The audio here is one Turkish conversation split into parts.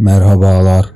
Merhabalar.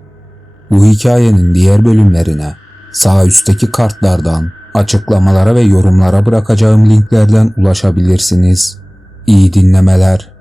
Bu hikayenin diğer bölümlerine sağ üstteki kartlardan açıklamalara ve yorumlara bırakacağım linklerden ulaşabilirsiniz. İyi dinlemeler.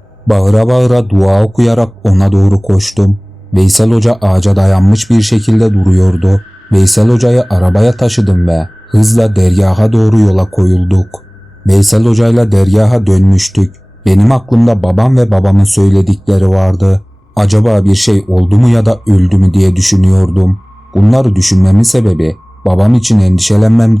Bağıra bağıra dua okuyarak ona doğru koştum. Veysel Hoca ağaca dayanmış bir şekilde duruyordu. Veysel Hoca'yı arabaya taşıdım ve hızla dergaha doğru yola koyulduk. Veysel Hoca'yla dergaha dönmüştük. Benim aklımda babam ve babamın söyledikleri vardı. Acaba bir şey oldu mu ya da öldü mü diye düşünüyordum. Bunları düşünmemin sebebi babam için endişelenmem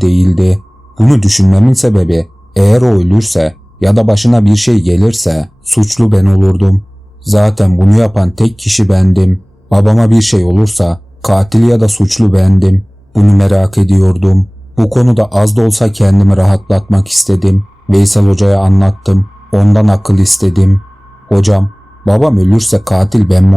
değildi. Bunu düşünmemin sebebi eğer o ölürse ya da başına bir şey gelirse suçlu ben olurdum. Zaten bunu yapan tek kişi bendim. Babama bir şey olursa katil ya da suçlu bendim. Bunu merak ediyordum. Bu konuda az da olsa kendimi rahatlatmak istedim. Veysel Hoca'ya anlattım. Ondan akıl istedim. Hocam, babam ölürse katil ben mi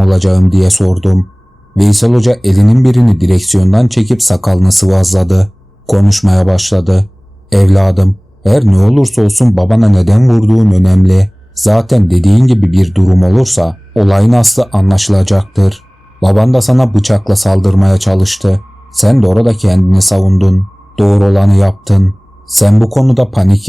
olacağım diye sordum. Veysel Hoca elinin birini direksiyondan çekip sakalını sıvazladı. Konuşmaya başladı. Evladım, her ne olursa olsun babana neden vurduğun önemli. Zaten dediğin gibi bir durum olursa olayın aslı anlaşılacaktır. Baban da sana bıçakla saldırmaya çalıştı. Sen de orada kendini savundun. Doğru olanı yaptın. Sen bu konuda panik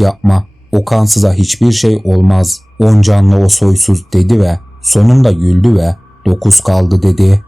yapma. O kansıza hiçbir şey olmaz. On canlı o soysuz dedi ve sonunda güldü ve dokuz kaldı dedi.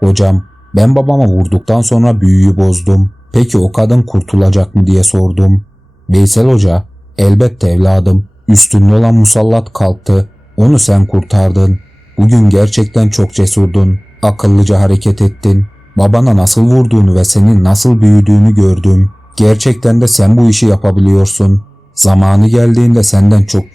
Hocam ben babama vurduktan sonra büyüyü bozdum. Peki o kadın kurtulacak mı diye sordum. Veysel Hoca elbette evladım üstünde olan musallat kalktı. Onu sen kurtardın. Bugün gerçekten çok cesurdun. Akıllıca hareket ettin. Babana nasıl vurduğunu ve senin nasıl büyüdüğünü gördüm. Gerçekten de sen bu işi yapabiliyorsun. Zamanı geldiğinde senden çok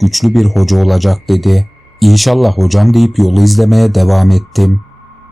güçlü bir hoca olacak dedi. İnşallah hocam deyip yolu izlemeye devam ettim.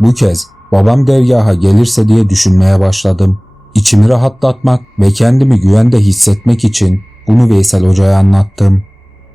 Bu kez babam dergaha gelirse diye düşünmeye başladım. İçimi rahatlatmak ve kendimi güvende hissetmek için bunu Veysel Hoca'ya anlattım.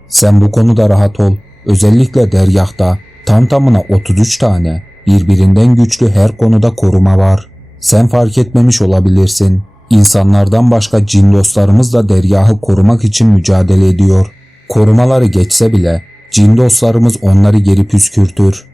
Sen bu konuda rahat ol. Özellikle dergahta tam tamına 33 tane birbirinden güçlü her konuda koruma var. Sen fark etmemiş olabilirsin. İnsanlardan başka cin dostlarımız da dergahı korumak için mücadele ediyor. Korumaları geçse bile cin dostlarımız onları geri püskürtür.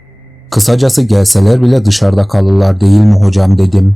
Kısacası gelseler bile dışarıda kalırlar değil mi hocam dedim.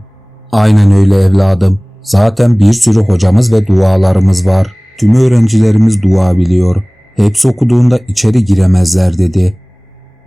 Aynen öyle evladım. Zaten bir sürü hocamız ve dualarımız var. Tüm öğrencilerimiz dua biliyor. Hepsi okuduğunda içeri giremezler dedi.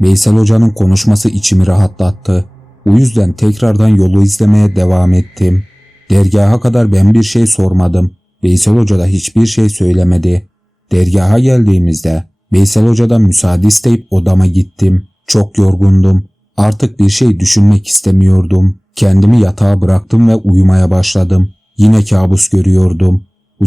Veysel Hoca'nın konuşması içimi rahatlattı. Bu yüzden tekrardan yolu izlemeye devam ettim. Dergaha kadar ben bir şey sormadım. Veysel Hoca da hiçbir şey söylemedi. Dergaha geldiğimizde Veysel Hoca'dan müsaade isteyip odama gittim. Çok yorgundum. Artık bir şey düşünmek istemiyordum. Kendimi yatağa bıraktım ve uyumaya başladım. Yine kabus görüyordum. Bu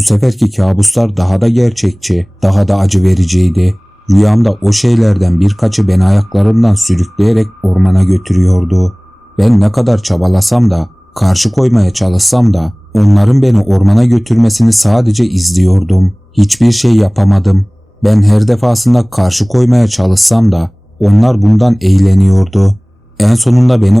seferki kabuslar daha da gerçekçi, daha da acı vericiydi. Rüyamda o şeylerden birkaçı beni ayaklarımdan sürükleyerek ormana götürüyordu. Ben ne kadar çabalasam da, karşı koymaya çalışsam da onların beni ormana götürmesini sadece izliyordum. Hiçbir şey yapamadım. Ben her defasında karşı koymaya çalışsam da onlar bundan eğleniyordu. En sonunda beni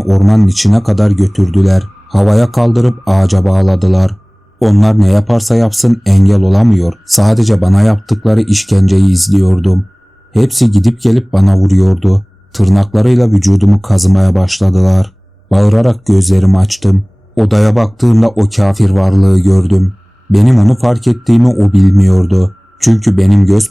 ormanın içine kadar götürdüler. Havaya kaldırıp ağaca bağladılar. Onlar ne yaparsa yapsın engel olamıyor. Sadece bana yaptıkları işkenceyi izliyordum. Hepsi gidip gelip bana vuruyordu. Tırnaklarıyla vücudumu kazımaya başladılar. Bağırarak gözlerimi açtım. Odaya baktığımda o kafir varlığı gördüm. Benim onu fark ettiğimi o bilmiyordu. Çünkü benim göz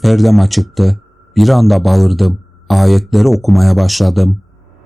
perdem açıktı. Bir anda bağırdım. Ayetleri okumaya başladım.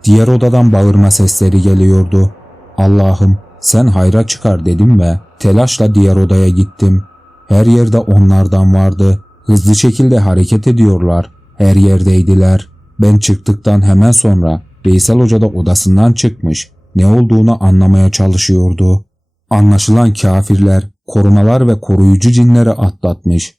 Diğer odadan bağırma sesleri geliyordu. Allah'ım sen hayra çıkar dedim ve telaşla diğer odaya gittim. Her yerde onlardan vardı. Hızlı şekilde hareket ediyorlar. Her yerdeydiler. Ben çıktıktan hemen sonra Veysel Hoca da odasından çıkmış. Ne olduğunu anlamaya çalışıyordu. Anlaşılan kafirler, korumalar ve koruyucu cinleri atlatmış.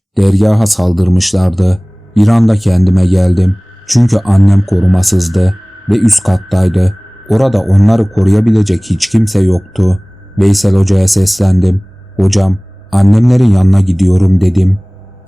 Dergaha saldırmışlardı. Bir anda kendime geldim. Çünkü annem korumasızdı ve üst kattaydı. Orada onları koruyabilecek hiç kimse yoktu. Veysel Hoca'ya seslendim. Hocam, annemlerin yanına gidiyorum dedim.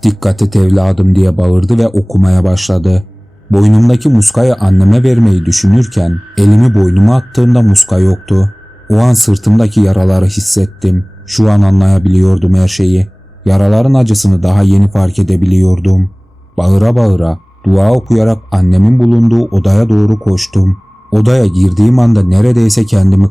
Dikkat et evladım diye bağırdı ve okumaya başladı. Boynumdaki muskayı anneme vermeyi düşünürken elimi boynuma attığımda muska yoktu. O an sırtımdaki yaraları hissettim. Şu an anlayabiliyordum her şeyi. Yaraların acısını daha yeni fark edebiliyordum. Bağıra bağıra Dua okuyarak annemin bulunduğu odaya doğru koştum. Odaya girdiğim anda neredeyse kendimi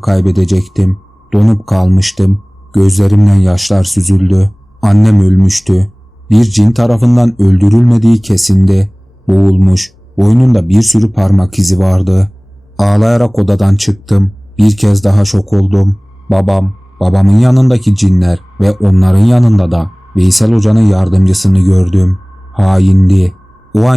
kaybedecektim. Donup kalmıştım. Gözlerimden yaşlar süzüldü. Annem ölmüştü. Bir cin tarafından öldürülmediği kesindi. Boğulmuş. Boynunda bir sürü parmak izi vardı. Ağlayarak odadan çıktım. Bir kez daha şok oldum. Babam, babamın yanındaki cinler ve onların yanında da Veysel Hoca'nın yardımcısını gördüm. Haindi. O an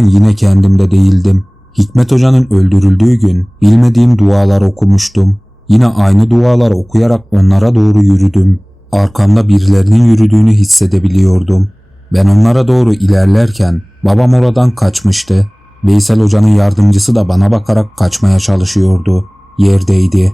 yine kendimde değildim. Hikmet Hoca'nın öldürüldüğü gün bilmediğim dualar okumuştum. Yine aynı duaları okuyarak onlara doğru yürüdüm. Arkamda birilerinin yürüdüğünü hissedebiliyordum. Ben onlara doğru ilerlerken babam oradan kaçmıştı. Veysel Hoca'nın yardımcısı da bana bakarak kaçmaya çalışıyordu. Yerdeydi.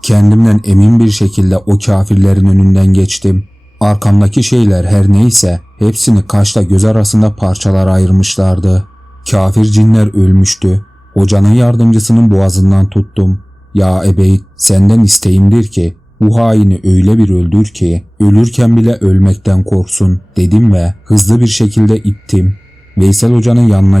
Kendimden emin bir şekilde o kafirlerin önünden geçtim. Arkamdaki şeyler her neyse hepsini kaşla göz arasında parçalara ayırmışlardı. Kafir cinler ölmüştü. Hocanın yardımcısının boğazından tuttum. Ya Ebeyd senden isteğimdir ki bu haini öyle bir öldür ki ölürken bile ölmekten korksun dedim ve hızlı bir şekilde ittim. Veysel Hoca'nın yanına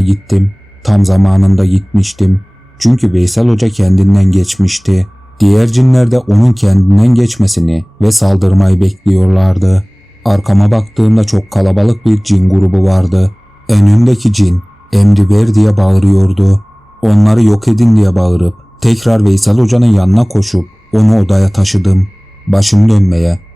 gittim. Tam zamanında gitmiştim. Çünkü Veysel Hoca kendinden geçmişti. Diğer cinler de onun kendinden geçmesini ve saldırmayı bekliyorlardı. Arkama baktığımda çok kalabalık bir cin grubu vardı. En öndeki cin emri ver diye bağırıyordu. Onları yok edin diye bağırıp tekrar Veysel Hoca'nın yanına koşup onu odaya taşıdım. Başım dönmeye,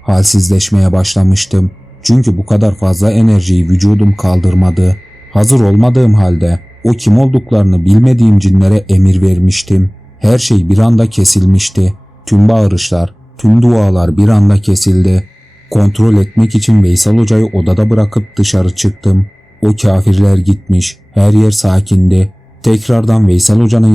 halsizleşmeye başlamıştım. Çünkü bu kadar fazla enerjiyi vücudum kaldırmadı. Hazır olmadığım halde o kim olduklarını bilmediğim cinlere emir vermiştim. Her şey bir anda kesilmişti. Tüm bağırışlar, tüm dualar bir anda kesildi. Kontrol etmek için Veysel Hoca'yı odada bırakıp dışarı çıktım. O kafirler gitmiş, her yer sakindi. Tekrardan Veysel Hoca'nın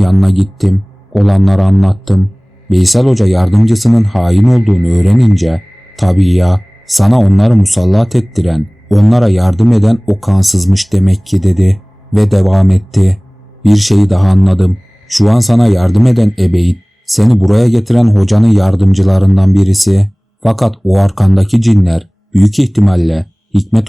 yanına gittim. Olanları anlattım. Veysel Hoca yardımcısının hain olduğunu öğrenince, tabii ya sana onları musallat ettiren, onlara yardım eden o kansızmış demek ki dedi ve devam etti. Bir şeyi daha anladım. Şu an sana yardım eden ebeğin, seni buraya getiren hocanın yardımcılarından birisi. Fakat o arkandaki cinler büyük ihtimalle Hikmet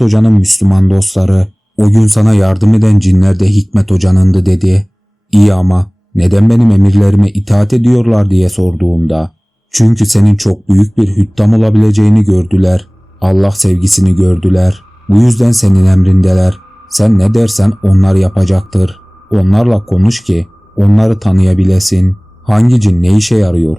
Hoca'nın Müslüman dostları. O gün sana yardım eden cinler de Hikmet Hoca'nındı dedi. İyi ama neden benim emirlerime itaat ediyorlar diye sorduğumda. Çünkü senin çok büyük bir hüttam olabileceğini gördüler. Allah sevgisini gördüler. Bu yüzden senin emrindeler. Sen ne dersen onlar yapacaktır. Onlarla konuş ki onları tanıyabilesin. Hangi cin ne işe yarıyor?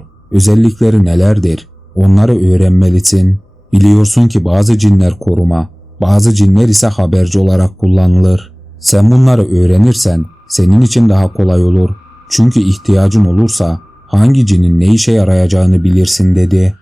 Özellikleri nelerdir? Onları öğrenmelisin. Biliyorsun ki bazı cinler koruma, bazı cinler ise haberci olarak kullanılır. Sen bunları öğrenirsen senin için daha kolay olur. Çünkü ihtiyacın olursa hangi cinin ne işe yarayacağını bilirsin dedi.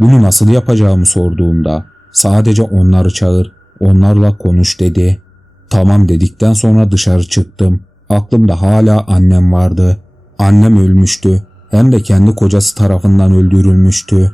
Bunu nasıl yapacağımı sorduğumda sadece onları çağır, onlarla konuş dedi. Tamam dedikten sonra dışarı çıktım. Aklımda hala annem vardı. Annem ölmüştü. Hem de kendi kocası tarafından öldürülmüştü.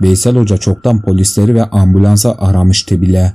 Veysel Hoca çoktan polisleri ve ambulansa aramıştı bile.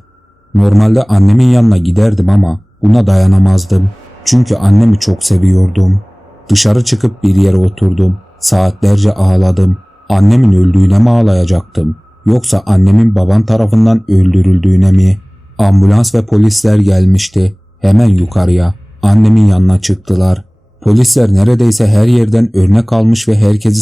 Normalde annemin yanına giderdim ama buna dayanamazdım. Çünkü annemi çok seviyordum. Dışarı çıkıp bir yere oturdum. Saatlerce ağladım. Annemin öldüğüne mi ağlayacaktım? Yoksa annemin baban tarafından öldürüldüğüne mi? Ambulans ve polisler gelmişti. Hemen yukarıya. Annemin yanına çıktılar. Polisler neredeyse her yerden örnek almış ve herkesi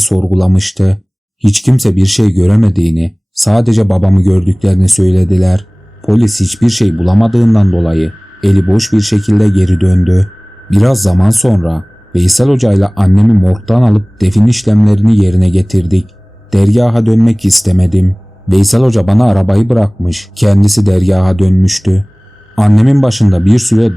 sorgulamıştı. Hiç kimse bir şey göremediğini, sadece babamı gördüklerini söylediler. Polis hiçbir şey bulamadığından dolayı eli boş bir şekilde geri döndü. Biraz zaman sonra Veysel Hoca ile annemi morgdan alıp defin işlemlerini yerine getirdik. Dergaha dönmek istemedim. Veysel Hoca bana arabayı bırakmış, kendisi dergaha dönmüştü. Annemin başında bir süre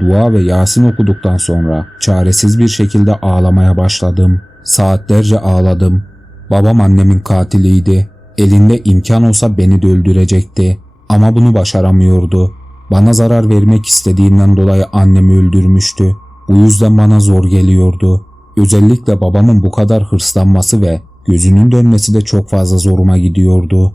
dua ve Yasin okuduktan sonra çaresiz bir şekilde ağlamaya başladım. Saatlerce ağladım. Babam annemin katiliydi. Elinde imkan olsa beni de öldürecekti. Ama bunu başaramıyordu. Bana zarar vermek istediğinden dolayı annemi öldürmüştü. Bu yüzden bana zor geliyordu. Özellikle babamın bu kadar hırslanması ve gözünün dönmesi de çok fazla zoruma gidiyordu.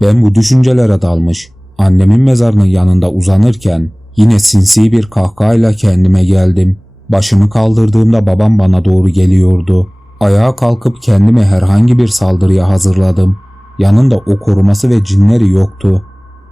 Ben bu düşüncelere dalmış, annemin mezarının yanında uzanırken yine sinsi bir kahkahayla kendime geldim. Başımı kaldırdığımda babam bana doğru geliyordu. Ayağa kalkıp kendimi herhangi bir saldırıya hazırladım. Yanında o koruması ve cinleri yoktu.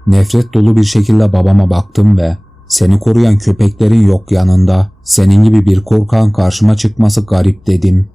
Nefret dolu bir şekilde babama baktım ve Seni koruyan köpeklerin yok yanında. Senin gibi bir korkan karşıma çıkması garip dedim.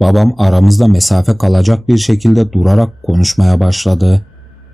Babam aramızda mesafe kalacak bir şekilde durarak konuşmaya başladı.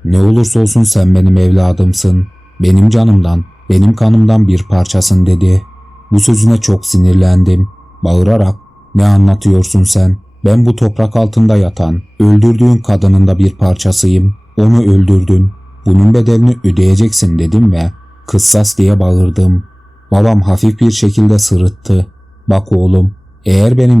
Ne olursa olsun sen benim evladımsın. Benim canımdan, benim kanımdan bir parçasın dedi. Bu sözüne çok sinirlendim. Bağırarak ne anlatıyorsun sen? Ben bu toprak altında yatan, öldürdüğün kadının da bir parçasıyım. Onu öldürdün. Bunun bedelini ödeyeceksin dedim ve kıssas diye bağırdım. Babam hafif bir şekilde sırıttı. Bak oğlum, eğer benim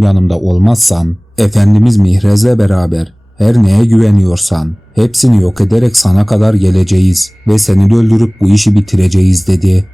yanımda olmazsan, Efendimiz Mihrez'le beraber her neye güveniyorsan, hepsini yok ederek sana kadar geleceğiz ve seni öldürüp bu işi bitireceğiz dedi.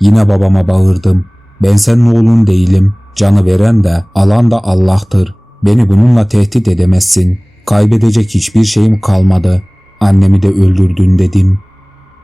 Yine babama bağırdım. Ben senin oğlun değilim. Canı veren de alan da Allah'tır. Beni bununla tehdit edemezsin. Kaybedecek hiçbir şeyim kalmadı. Annemi de öldürdün dedim.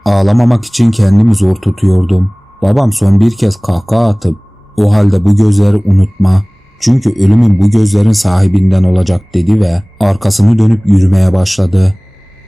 Ağlamamak için kendimi zor tutuyordum. Babam son bir kez kahkaha atıp o halde bu gözleri unutma. Çünkü ölümün bu gözlerin sahibinden olacak dedi ve arkasını dönüp yürümeye başladı.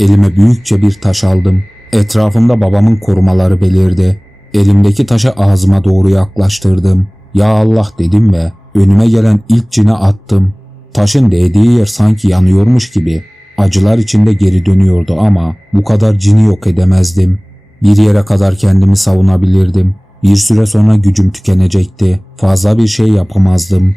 Elime büyükçe bir taş aldım. Etrafımda babamın korumaları belirdi. Elimdeki taşı ağzıma doğru yaklaştırdım. Ya Allah dedim ve önüme gelen ilk cine attım. Taşın değdiği yer sanki yanıyormuş gibi acılar içinde geri dönüyordu ama bu kadar cini yok edemezdim. Bir yere kadar kendimi savunabilirdim. Bir süre sonra gücüm tükenecekti. Fazla bir şey yapamazdım.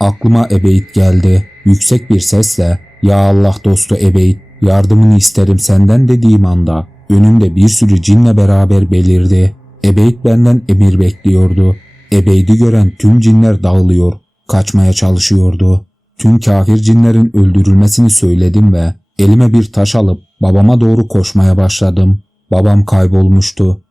Aklıma Ebeid geldi. Yüksek bir sesle ''Ya Allah dostu Ebeid, yardımını isterim senden'' dediğim anda önümde bir sürü cinle beraber belirdi. Ebeid benden emir bekliyordu. Ebeid'i gören tüm cinler dağılıyor, kaçmaya çalışıyordu. Tüm kafir cinlerin öldürülmesini söyledim ve elime bir taş alıp babama doğru koşmaya başladım. Babam kaybolmuştu.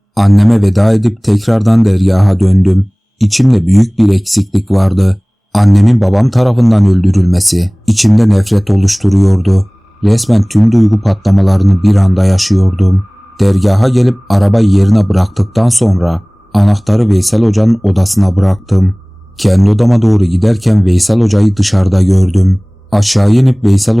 Anneme veda edip tekrardan dergaha döndüm. İçimde büyük bir eksiklik vardı. Annemin babam tarafından öldürülmesi içimde nefret oluşturuyordu. Resmen tüm duygu patlamalarını bir anda yaşıyordum. Dergaha gelip arabayı yerine bıraktıktan sonra anahtarı Veysel Hoca'nın odasına bıraktım. Kendi odama doğru giderken Veysel Hoca'yı dışarıda gördüm. Aşağı inip Veysel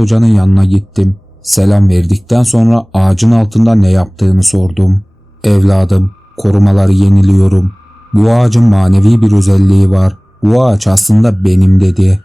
Hoca'nın yanına gittim. Selam verdikten sonra ağacın altında ne yaptığını sordum. Evladım, korumaları yeniliyorum. Bu ağacın manevi bir özelliği var. Bu ağaç aslında benim dedi.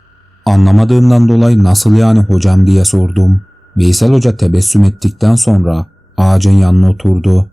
Anlamadığımdan dolayı nasıl yani hocam diye sordum. Veysel Hoca tebessüm ettikten sonra ağacın yanına oturdu.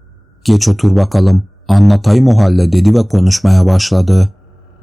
Geç otur bakalım, anlatayım o halde dedi ve konuşmaya başladı.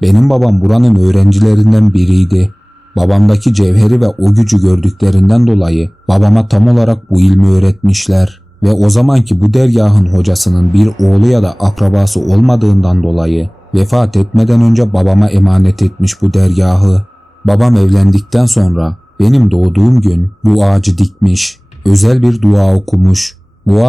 Benim babam buranın öğrencilerinden biriydi. Babamdaki cevheri ve o gücü gördüklerinden dolayı babama tam olarak bu ilmi öğretmişler ve o zamanki bu dergahın hocasının bir oğlu ya da akrabası olmadığından dolayı vefat etmeden önce babama emanet etmiş bu dergahı. Babam evlendikten sonra benim doğduğum gün bu ağacı dikmiş, özel bir dua okumuş. Bu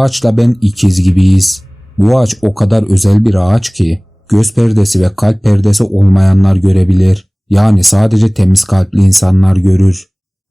ağaçla ben ikiz gibiyiz. Bu ağaç o kadar özel bir ağaç ki göz perdesi ve kalp perdesi olmayanlar görebilir. Yani sadece temiz kalpli insanlar görür.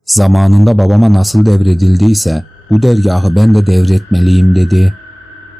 Zamanında babama nasıl devredildiyse bu dergahı ben de devretmeliyim dedi.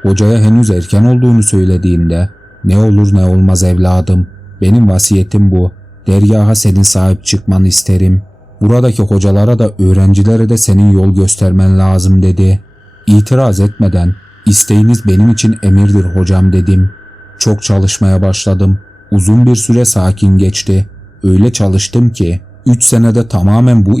Hocaya henüz erken olduğunu söylediğimde ne olur ne olmaz evladım benim vasiyetim bu. Dergaha senin sahip çıkmanı isterim. Buradaki hocalara da öğrencilere de senin yol göstermen lazım dedi. İtiraz etmeden isteğiniz benim için emirdir hocam dedim. Çok çalışmaya başladım. Uzun bir süre sakin geçti. Öyle çalıştım ki 3 senede tamamen bu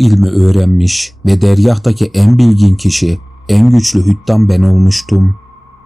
ilmi öğrenmiş ve deryahtaki en bilgin kişi, en güçlü hüttan ben olmuştum.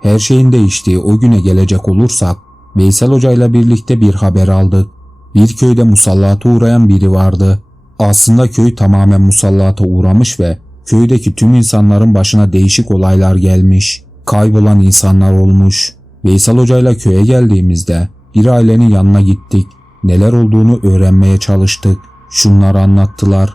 Her şeyin değiştiği o güne gelecek olursak Veysel Hoca ile birlikte bir haber aldık. Bir köyde musallata uğrayan biri vardı. Aslında köy tamamen musallata uğramış ve köydeki tüm insanların başına değişik olaylar gelmiş. Kaybolan insanlar olmuş. Veysel Hoca ile köye geldiğimizde bir ailenin yanına gittik. Neler olduğunu öğrenmeye çalıştık. Şunları anlattılar.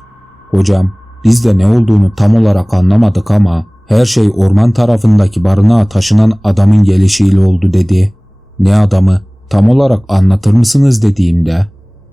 Hocam biz de ne olduğunu tam olarak anlamadık ama her şey orman tarafındaki barınağa taşınan adamın gelişiyle oldu dedi. Ne adamı tam olarak anlatır mısınız dediğimde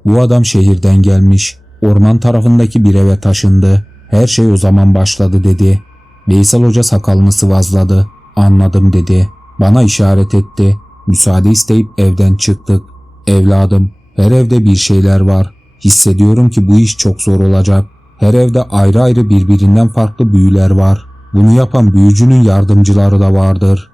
bu adam şehirden gelmiş orman tarafındaki bir eve taşındı. Her şey o zaman başladı dedi. Veysel Hoca sakalını sıvazladı. Anladım dedi. Bana işaret etti. Müsaade isteyip evden çıktık. Evladım her evde bir şeyler var. Hissediyorum ki bu iş çok zor olacak. Her evde ayrı ayrı birbirinden farklı büyüler var. Bunu yapan büyücünün yardımcıları da vardır.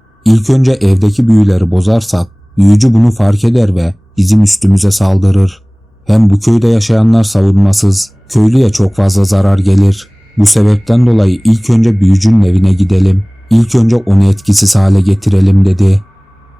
İlk önce evdeki büyüleri bozarsak Büyücü bunu fark eder ve bizim üstümüze saldırır. Hem bu köyde yaşayanlar savunmasız, köylüye çok fazla zarar gelir. Bu sebepten dolayı ilk önce büyücünün evine gidelim. İlk önce onu etkisiz hale getirelim dedi.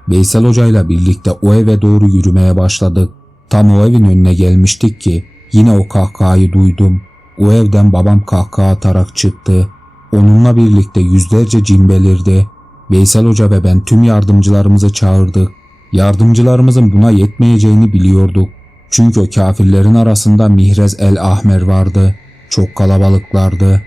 Veysel Hoca ile birlikte o eve doğru yürümeye başladık. Tam o evin önüne gelmiştik ki yine o kahkahayı duydum. O evden babam kahkaha atarak çıktı. Onunla birlikte yüzlerce cin belirdi. Veysel Hoca ve ben tüm yardımcılarımızı çağırdık. Yardımcılarımızın buna yetmeyeceğini biliyorduk. Çünkü kafirlerin arasında Mihrez el Ahmer vardı. Çok kalabalıklardı.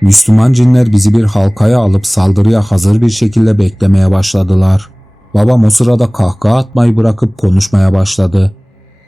Müslüman cinler bizi bir halkaya alıp saldırıya hazır bir şekilde beklemeye başladılar. Babam o sırada kahkaha atmayı bırakıp konuşmaya başladı.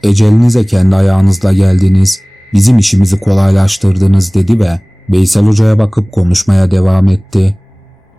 Ecelinize kendi ayağınızla geldiniz, bizim işimizi kolaylaştırdınız dedi ve Veysel Hoca'ya bakıp konuşmaya devam etti.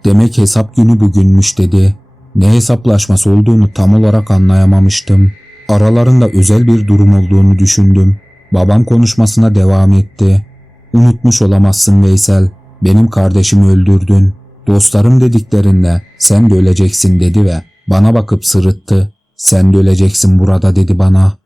Demek hesap günü bugünmüş dedi. Ne hesaplaşması olduğunu tam olarak anlayamamıştım. Aralarında özel bir durum olduğunu düşündüm. Babam konuşmasına devam etti. Unutmuş olamazsın Veysel. Benim kardeşimi öldürdün. Dostlarım dediklerinle sen de öleceksin dedi ve bana bakıp sırıttı. Sen de öleceksin burada dedi bana.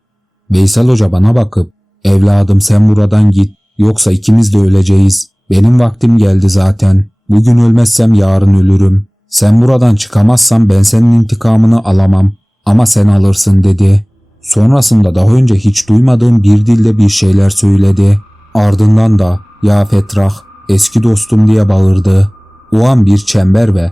Veysel Hoca bana bakıp evladım sen buradan git yoksa ikimiz de öleceğiz. Benim vaktim geldi zaten. Bugün ölmezsem yarın ölürüm. Sen buradan çıkamazsan ben senin intikamını alamam ama sen alırsın dedi. Sonrasında daha önce hiç duymadığım bir dilde bir şeyler söyledi. Ardından da ya Fetrah eski dostum diye bağırdı. O an bir çember ve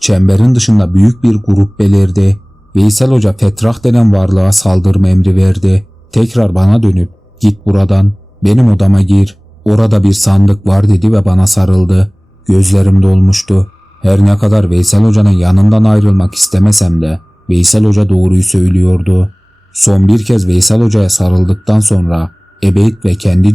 çemberin dışında büyük bir grup belirdi. Veysel Hoca Fetrah denen varlığa saldırma emri verdi. Tekrar bana dönüp git buradan benim odama gir. Orada bir sandık var dedi ve bana sarıldı. Gözlerim dolmuştu. Her ne kadar Veysel Hoca'nın yanından ayrılmak istemesem de Veysel Hoca doğruyu söylüyordu. Son bir kez Veysel Hoca'ya sarıldıktan sonra Ebeyd ve kendi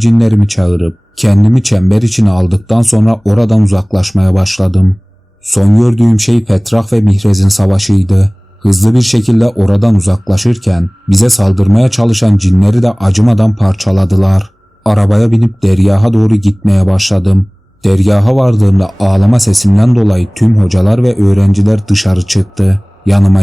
cinlerimi çağırıp kendimi çember içine aldıktan sonra oradan uzaklaşmaya başladım. Son gördüğüm şey Petrah ve Mihrez'in savaşıydı. Hızlı bir şekilde oradan uzaklaşırken bize saldırmaya çalışan cinleri de acımadan parçaladılar. Arabaya binip dergaha doğru gitmeye başladım. Dergaha vardığımda ağlama sesimden dolayı tüm hocalar ve öğrenciler dışarı çıktı. Yanıma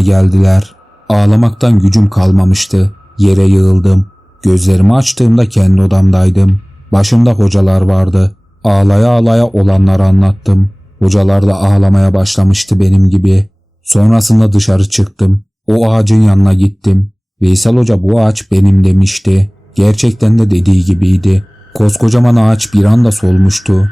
geldiler. Ağlamaktan gücüm kalmamıştı. Yere yığıldım. Gözlerimi açtığımda kendi odamdaydım. Başımda hocalar vardı. Ağlaya ağlaya olanları anlattım. Hocalar da ağlamaya başlamıştı benim gibi. Sonrasında dışarı çıktım. O ağacın yanına gittim. Veysel Hoca bu ağaç benim demişti. Gerçekten de dediği gibiydi. Koskocaman ağaç bir anda solmuştu.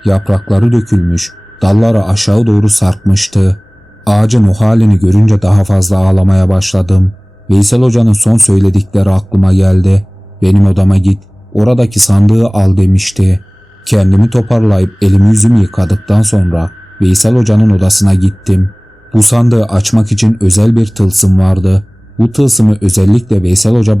Yaprakları dökülmüş. Dalları aşağı doğru sarkmıştı. Ağacın o halini görünce daha fazla ağlamaya başladım. Veysel Hoca'nın son söyledikleri aklıma geldi. Benim odama git, oradaki sandığı al demişti. Kendimi toparlayıp elimi yüzümü yıkadıktan sonra Veysel Hoca'nın odasına gittim. Bu sandığı açmak için özel bir tılsım vardı. Bu tılsımı özellikle Veysel Hoca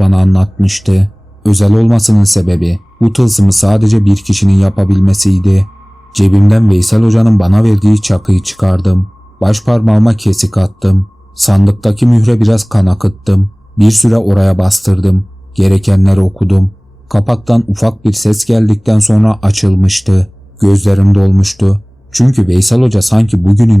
bana anlatmıştı. Özel olmasının sebebi bu tılsımı sadece bir kişinin yapabilmesiydi. Cebimden Veysel Hoca'nın bana verdiği çakıyı çıkardım. Baş parmağıma kesik attım. Sandıktaki mühre biraz kan akıttım. Bir süre oraya bastırdım. Gerekenleri okudum. Kapaktan ufak bir ses geldikten sonra açılmıştı. Gözlerim dolmuştu. Çünkü Veysel Hoca sanki bugünün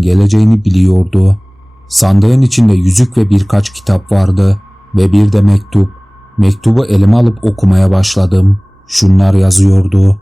geleceğini biliyordu. Sandığın içinde yüzük ve birkaç kitap vardı ve bir de mektup. Mektubu elime alıp okumaya başladım. Şunlar yazıyordu.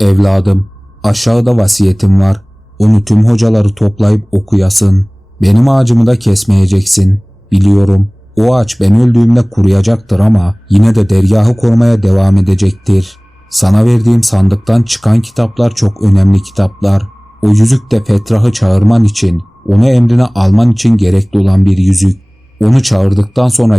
Evladım, aşağıda vasiyetim var. Onu tüm hocaları toplayıp okuyasın. Benim ağacımı da kesmeyeceksin. Biliyorum o ağaç ben öldüğümde kuruyacaktır ama yine de dergahı korumaya devam edecektir. Sana verdiğim sandıktan çıkan kitaplar çok önemli kitaplar. O yüzük de Fetrah'ı çağırman için, onu emrine alman için gerekli olan bir yüzük. Onu çağırdıktan sonra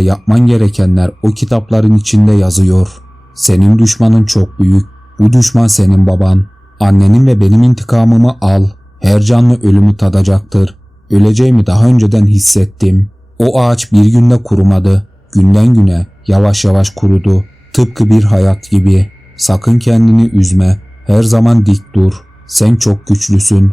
yapman gerekenler o kitapların içinde yazıyor. Senin düşmanın çok büyük. Bu düşman senin baban. Annenin ve benim intikamımı al. Her canlı ölümü tadacaktır. Öleceğimi daha önceden hissettim. O ağaç bir günde kurumadı. Günden güne yavaş yavaş kurudu. Tıpkı bir hayat gibi. Sakın kendini üzme. Her zaman dik dur. Sen çok güçlüsün.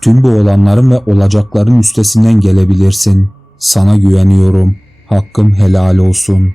Tüm bu olanların ve olacakların üstesinden gelebilirsin. Sana güveniyorum. Hakkım helal olsun.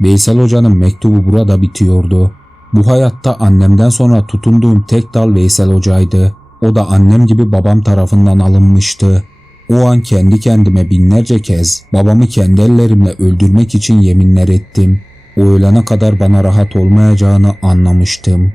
Veysel Hoca'nın mektubu burada bitiyordu. Bu hayatta annemden sonra tutunduğum tek dal Veysel Hoca'ydı. O da annem gibi babam tarafından alınmıştı. O an kendi kendime binlerce kez babamı kendi ellerimle öldürmek için yeminler ettim. O ölene kadar bana rahat olmayacağını anlamıştım.